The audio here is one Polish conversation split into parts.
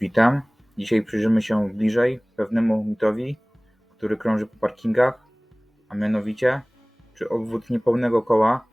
Witam. Dzisiaj przyjrzymy się bliżej pewnemu mitowi, który krąży po parkingach, a mianowicie, czy obwód niepełnego koła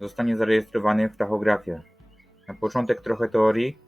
zostanie zarejestrowany w tachografie. Na początek trochę teorii.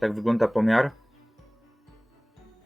Tak wygląda pomiar,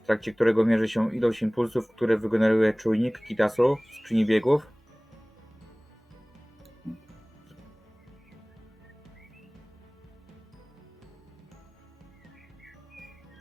w trakcie którego mierzy się ilość impulsów, które wygeneruje czujnik Kitasu skrzyni biegów.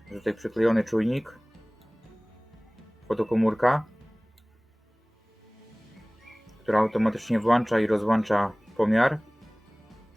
Tutaj przyklejony czujnik, fotokomórka, która automatycznie włącza i rozłącza pomiar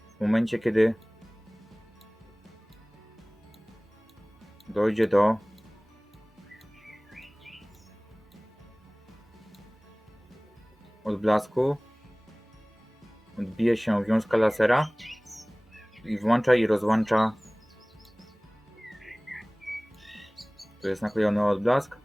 w momencie, kiedy dojdzie do odblasku, odbije się wiązka lasera i włącza i rozłącza Tu jest naklejony odblask.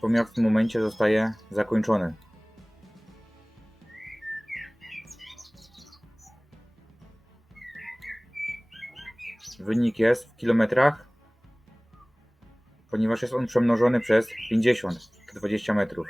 Pomiar w tym momencie zostaje zakończony. Wynik jest w kilometrach, ponieważ jest on przemnożony przez 50, 20 metrów.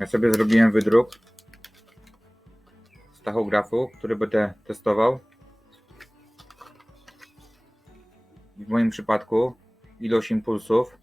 Ja sobie zrobiłem wydruk tachografu, który będę testował. W moim przypadku ilość impulsów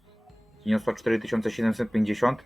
wyniosła 4750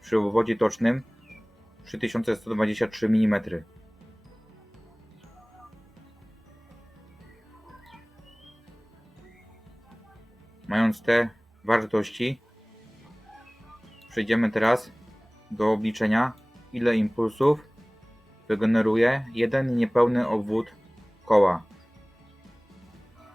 przy obwodzie tocznym 3123 mm. Mając te wartości, przejdziemy teraz do obliczenia, ile impulsów wygeneruje jeden niepełny obwód koła.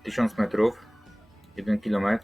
1000 metrów, 1 km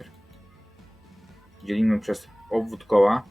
dzielimy przez obwód koła,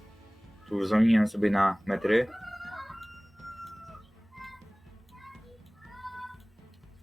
tu zamieniam sobie na metry.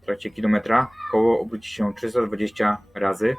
W trakcie kilometra koło obróci się 320 razy.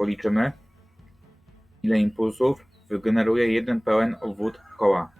Policzymy, ile impulsów wygeneruje jeden pełen obwód koła.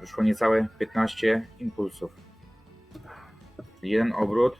Wyszło niecałe 15 impulsów. Jeden obrót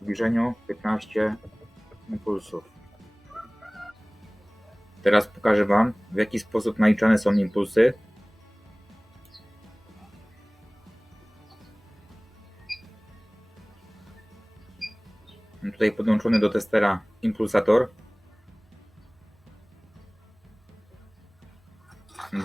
zbliżeniu 15 impulsów. Teraz pokażę Wam, w jaki sposób naliczane są impulsy. Mam tutaj podłączony do testera impulsator.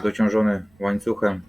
Dociążony łańcuchem.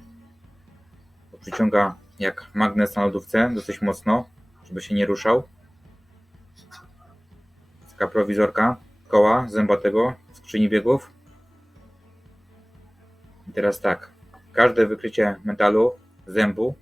Przyciąga jak magnes na lodówce, dosyć mocno, żeby się nie ruszał taka prowizorka koła zębatego skrzyni biegów. I teraz tak, każde wykrycie metalu zębu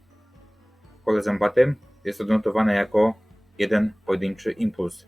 w kole zębatym jest odnotowane jako jeden pojedynczy impuls.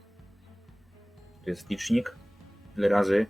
To jest licznik, ile razy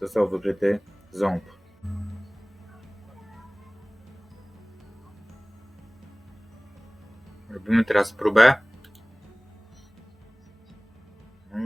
został wykryty ząb. Robimy teraz próbę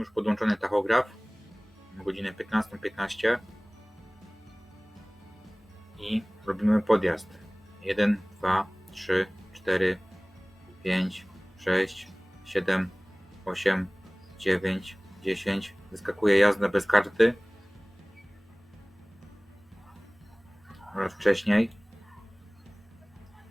już podłączony tachograf na godzinę 15.15 .15 i robimy podjazd. 1, 2, 3, 4, 5, 6, 7, 8, 9, 10. Wyskakuje jazda bez karty. Oraz wcześniej,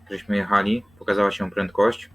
gdyśmy jechali, pokazała się prędkość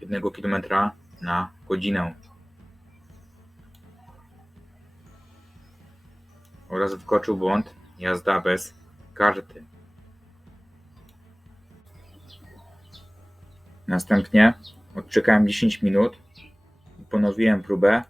1 km na godzinę. Oraz wkoczył błąd jazda bez karty. Następnie odczekałem 10 minut i ponowiłem próbę.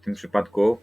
W tym przypadku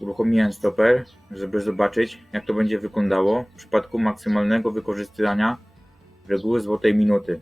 uruchomiłem stoper, żeby zobaczyć, jak to będzie wyglądało w przypadku maksymalnego wykorzystania reguły złotej minuty.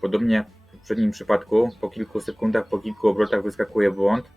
Podobnie jak w poprzednim przypadku, po kilku sekundach, po kilku obrotach wyskakuje błąd.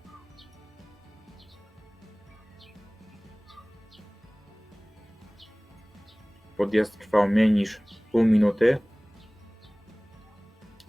Podjazd trwał mniej niż pół minuty,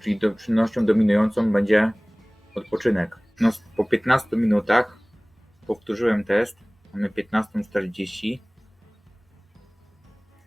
czyli do, czynnością dominującą będzie odpoczynek. No, po 15 minutach powtórzyłem test. Mamy 15.40.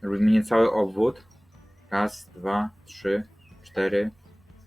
Robimy cały obwód. Raz, dwa, trzy, cztery,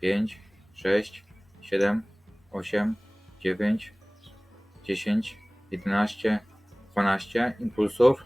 pięć, sześć, siedem, osiem, dziewięć, dziesięć, jedenaście, dwanaście impulsów,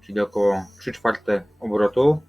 czyli około 3 czwarte obrotu.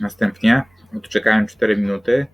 Następnie odczekałem 4 minuty.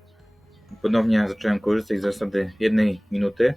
Ponownie zacząłem korzystać z zasady jednej minuty.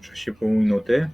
Czasie pół minuty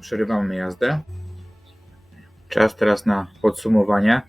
przerywamy jazdę. Czas teraz na podsumowanie.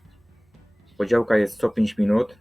Podziałka jest co 5 minut.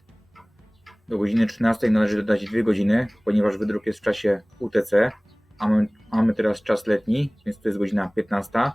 Do godziny 13 należy dodać 2 godziny, ponieważ wydruk jest w czasie UTC, a mamy, mamy teraz czas letni, więc to jest godzina 15.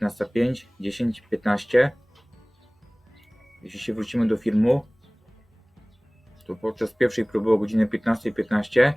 15.05, 10, 15. Jeśli się wrócimy do filmu, to podczas pierwszej próby o godzinie 15.15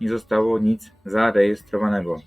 nie zostało nic zarejestrowanego.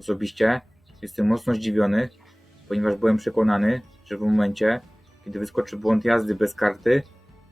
Osobiście jestem mocno zdziwiony, ponieważ byłem przekonany, że w momencie, kiedy wyskoczy błąd jazdy bez karty,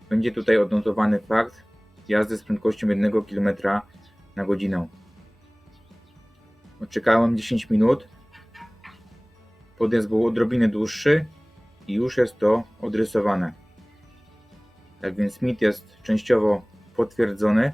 będzie tutaj odnotowany fakt jazdy z prędkością 1 km na godzinę. Odczekałem 10 minut. Podjazd był odrobinę dłuższy i już jest to odrysowane. Tak więc mit jest częściowo potwierdzony.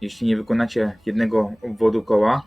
Jeśli nie wykonacie jednego obwodu koła,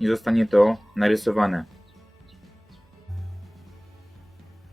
nie zostanie to narysowane.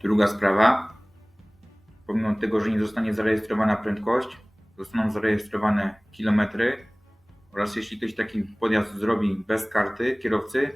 Druga sprawa. Pomimo tego, że nie zostanie zarejestrowana prędkość, zostaną zarejestrowane kilometry oraz jeśli ktoś taki podjazd zrobi bez karty kierowcy,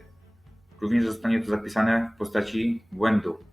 również zostanie to zapisane w postaci błędu.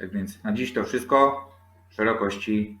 Tak więc na dziś to wszystko. Szerokości